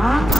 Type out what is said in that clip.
啊